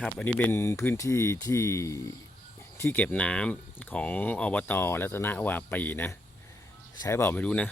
ครับ อันนี้เป็นพื้นที่ที่ที่เก็บน้ำของอบตรัตนวาปีนะ ใช้เปล่าไม่รู้นะ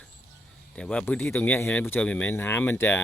แต่ว่าพื้นที่ตรงนี้เห็นไหมผู้ชมเห็นไหมน้ำมันจะ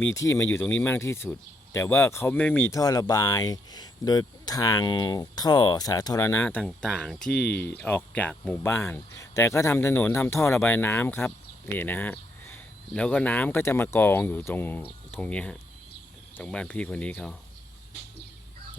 มีที่มาอยู่ตรงนี้มากที่สุด แต่ว่าเขาไม่มีท่อระบาย โดยทางท่อสาธารณะต่างๆ ที่ออกจากหมู่บ้าน แต่ก็ทำถนนทำท่อระบายน้ำครับนี่นะฮะแล้วก็น้ำก็จะมากองอยู่ตรงตรงนี้ฮะตรงบ้านพี่คนนี้เขา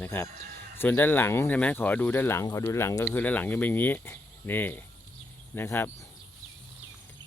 นะครับ ส่วนด้านหลังใช่ไหมขอดูด้านหลัง ขอดูด้านหลังก็คือด้านหลังจะเป็นอย่างนี้นี่นะครับ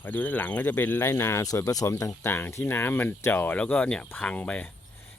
ขอดูด้านหลังก็จะเป็นไรนาส่วนผสมต่างๆ ที่น้ำมันจ่อแล้วก็เนี่ยพังไป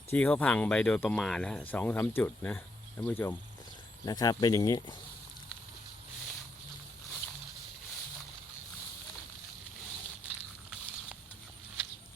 ที่เขาพังไปโดยประมาณนะฮะสองสามจุดนะท่านผู้ชมนะครับเป็นอย่างนี้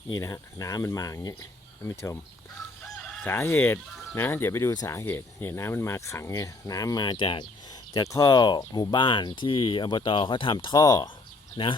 นี่นะฮะน้ำมันมาอย่างนี้ท่านผู้ชม สาเหตุ นะเดี๋ยวไปดูสาเหตุเนี่ยน้ำมันมาขังไงน้ำมาจากจากข้อหมู่บ้านที่อบตเขาทำท่อนะ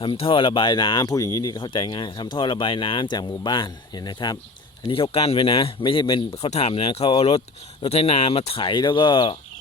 ทำท่อระบายน้ำพูดอย่างนี้นี่เข้าใจง่ายทำท่อระบายน้ำจากหมู่บ้านเห็นนะครับ อันนี้เขากั้นไว้นะ ไม่ใช่เป็นเขาทำนะเขาเอารถรถไถนามาไถแล้วก็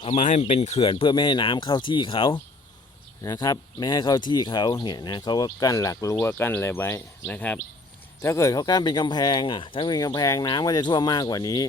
เอามาให้มันเป็นเขื่อนเพื่อไม่ให้น้ำเข้าที่เขานะครับ ไม่ให้เข้าที่เขาเนี่ยนะเขาก็กั้นหลักรั้วกั้นอะไรไว้นะครับ ถ้าเกิดเขากั้นเป็นกำแพงอะ ถ้าเป็นกำแพงน้ำก็จะท่วมมากกว่านี้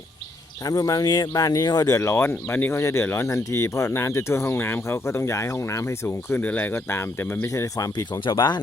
ถ้าท่วมมากกว่านี้บ้านนี้เขาเดือดร้อน บ้านนี้เขาจะเดือดร้อนทันที เพราะน้ำจะท่วมห้องน้ำเขาก็ต้องย้ายห้องน้ำให้สูงขึ้นหรืออะไรก็ตาม แต่มันไม่ใช่ความผิดของชาวบ้าน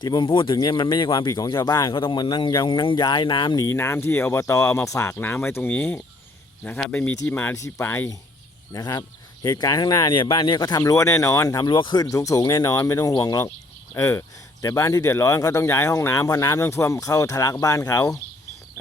ที่ผมพูดถึงเนี่ยมันไม่ใช่ความผิดของชาวบ้านเขาต้องมานั่งยังนั่งย้ายน้ำหนีน้ำที่อบตเอามาฝากน้ำไว้ตรงนี้นะครับไม่มีที่มาที่ไปนะครับ เหตุการณ์ข้างหน้าเนี่ยบ้านนี้ก็ทำรั้วแน่นอนทำรั้วขึ้นสูงๆแน่นอนไม่ต้องห่วงหรอกเออ แต่บ้านที่เดือดร้อนเขาต้องย้ายห้องน้ำเพราะน้ำต้องท่วมเข้าทะลักบ้านเขา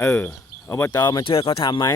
เอออบตมาช่วยเขาทำไหม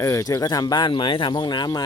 เออช่วยเขาทำบ้านไหมทำห้องน้ำไหม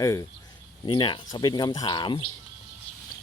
เออนี่เนี่ยเขาเป็นคำถาม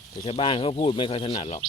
แต่ชาวบ้านเขาพูดไม่ค่อยถนัดหรอก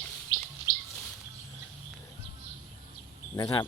นะครับ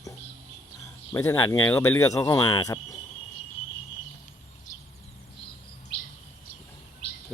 ไม่ถนัดไงก็ไปเลือกเขาเข้ามาครับ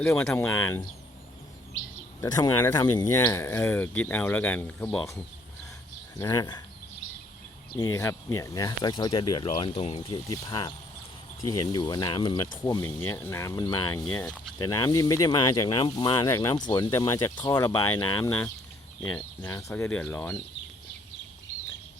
เลือกมาทำงาน แล้วทำงานแล้วทำอย่างเงี้ยเออคิดเอาแล้วกันเขาบอกนะฮะนี่ครับเนี่ยนะก็เขาจะเดือดร้อนตรงที่ที่ภาพที่เห็นอยู่ว่าน้ำมันมาท่วมอย่างเงี้ย น้ำมันมาอย่างเงี้ยแต่น้ำนี่ไม่ได้มาจากน้ำมาจากน้ำฝน แต่มาจากท่อระบายน้ำนะเนี่ยนะเขาจะเดือดร้อน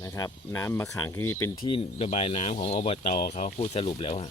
นะครับ น้ำมาขังที่นี่เป็นที่ระบายน้ำของอบตเขาพูดสรุปแล้วอะ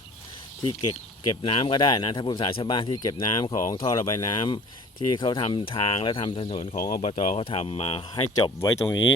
ที่เก็บ เก็บน้ำก็ได้นะถ้าผู้สาชาวบ้านที่เก็บน้ำของท่อระบายน้ำที่เขาทำทางและทำถนนของอบตเขาทำมาให้จบไว้ตรงนี้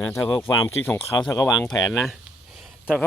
นะถ้าเขาความคิดของเขาถ้าเขาวางแผนนะถ้าเขา